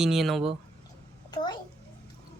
কি নিয়ে নেব?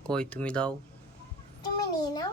কই তুমি দাও। তুমি নিয়ে নাও।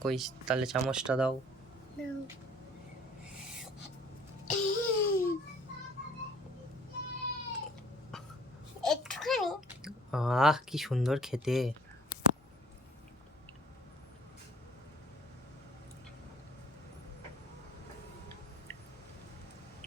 কই তাহলে চামচটা দাও। একটুখানি। আহ কি সুন্দর খেতে।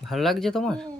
ভালো লাগছে তোমার?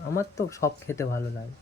আমার তো সব খেতে ভালো লাগে।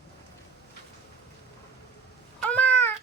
ওমা!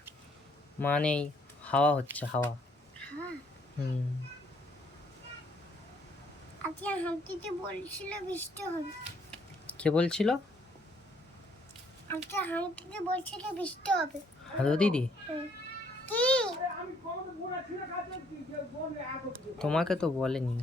মা নেই হাওয়া হচ্ছে হাওয়া। হ্যাঁ। হুম। আজকে হাঁটিতে বলছিল বৃষ্টি হবে। কে বলছিল? আজকে হাঁটিতে বলছিল বৃষ্টি হবে। হ্যালো দিদি। তোমাকে তো বলেনি।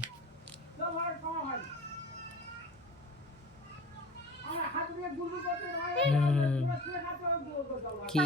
কি?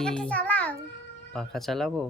পাখা চালাবো?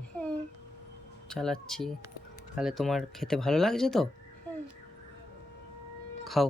চালাচ্ছি। তাহলে তোমার খেতে ভালো লাগছে তো? খাও।